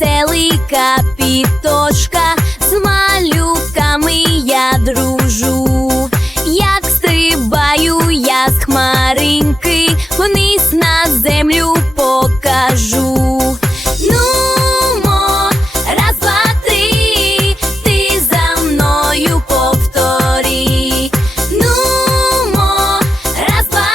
веселий капіточка, з малюками я дружу. Як стрибаю я з хмаринки, вниз на землю.